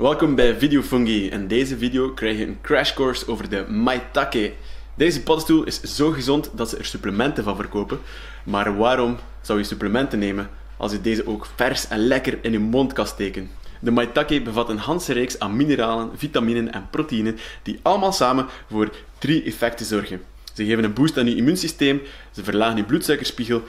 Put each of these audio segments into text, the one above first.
Welkom bij Video Fungi. In deze video krijg je een crash course over de Maitake. Deze paddenstoel is zo gezond dat ze er supplementen van verkopen. Maar waarom zou je supplementen nemen als je deze ook vers en lekker in je mond kan steken? De Maitake bevat een handse reeks aan mineralen, vitaminen en proteïnen die allemaal samen voor drie effecten zorgen. Ze geven een boost aan je immuunsysteem, ze verlagen je bloedsuikerspiegel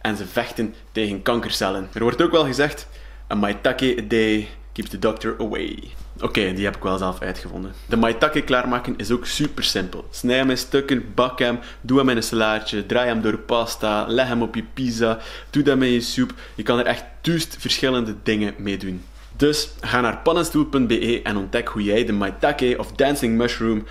en ze vechten tegen kankercellen. Er wordt ook wel gezegd, a Maitake day keeps the doctor away. Oké, die heb ik wel zelf uitgevonden. De maitake klaarmaken is ook super simpel. Snij hem in stukken, bak hem, doe hem in een salaatje, draai hem door pasta, leg hem op je pizza, doe dat met je soep. Je kan er echt duist verschillende dingen mee doen. Dus ga naar pannenstoel.be en ontdek hoe jij de maitake of dancing mushroom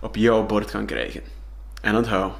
op jouw bord kan krijgen. En onthoud,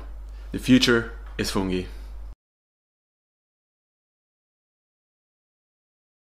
the future is fungi.